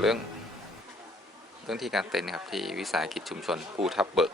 เรื่องเรื่องที่การเต็นท์นะครับที่วิสาหกิจชุมชนภูทับเบิก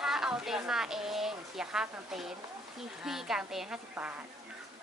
ถ้าเอาเต็นท์มาเองเสียค่ากางเต็นท์ที่ที่กางเต็นท์50บาท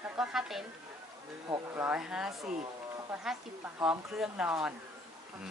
แล้วก็ค่าเต็นท์650 650บาทพร้อมเครื่องนอน อื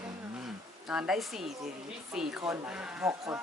มนอนได้4ถึง4คน6คน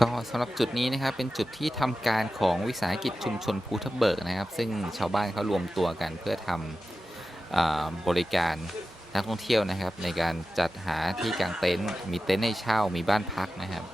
ก็สำหรับจุดนี้นะครับเป็นจุดที่ทำการของวิสาหกิจชุมชนภูทับเบิกนะครับ ซึ่งชาวบ้านเขารวมตัวกันเพื่อทำอ่า บริการนักท่องเที่ยวนะครับ ในการจัดหาที่กางเต็นท์มีเต็นท์ให้เช่ามีบ้านพักนะครับ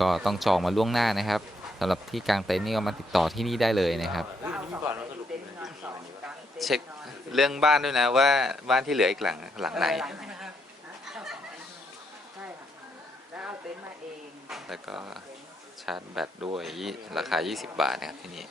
ก็ต้องจองมาล่วงหน้านะครับสำหรับที่กางเต็นท์นี่ก็มาติดต่อที่นี่ได้เลยนะครับ เช็คเรื่องบ้านด้วยนะว่าบ้านที่เหลืออีกหลังหลังไหน แล้วเอาเต็นท์มาเองแล้วก็ชาร์จแบตด้วยยี่ราคา 20 บาทนะครับที่นี่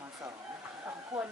มสอง สองคน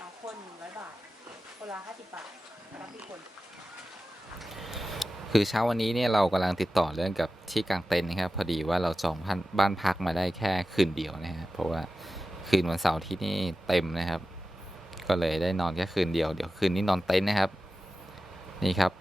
สองคนหนึ่งร้อยบาท คนละ50บบาทรับที่คน คือเช้าวันนี้เนี่ยเรากำลังติดต่อเรื่องกับที่กางเต็นท์นะครับ พอดีว่าเราจองบ้านบ้านพักมาได้แค่คืนเดียวนะฮะเพราะว่าคืนวันเสาร์ที่นี่เต็มนะครับ ก็เลยได้นอนแค่คืนเดียวเดี๋ยวคืนนี้นอนเต็นท์นะครับ นี่ครับ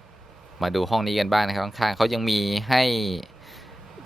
มาดูห้องนี้กันบ้างนะครับข้างๆเขายังมีให้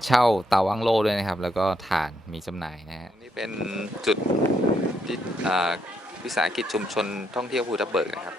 เช่าเตาอังโลด้วยนะครับ แล้วก็ถ่านมีจำหน่ายนะฮะนี่เป็นจุดที่อ่าวิสาหกิจชุมชนท่องเที่ยวภูทับเบิกนะครับ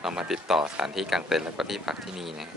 เรามาติดต่อสถานที่กางเต็นท์แล้วก็ที่พักที่นี่นะ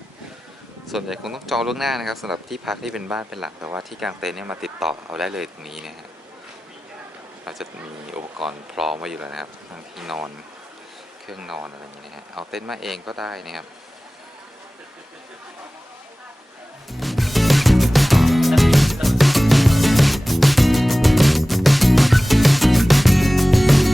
ส่วนใหญ่คงต้องจองล่วงหน้านะครับสำหรับที่พักที่เป็นบ้านเป็นหลัก แต่ว่าที่กางเต็นท์เนี่ยมาติดต่อเอาได้เลยตรงนี้นะฮะเราจะมีอุปกรณ์พร้อมไว้อยู่แล้วนะครับทั้งที่นอนเครื่องนอนอะไรอย่างเงี้ยนะฮะเอาเต็นท์มาเองก็ได้นะครับ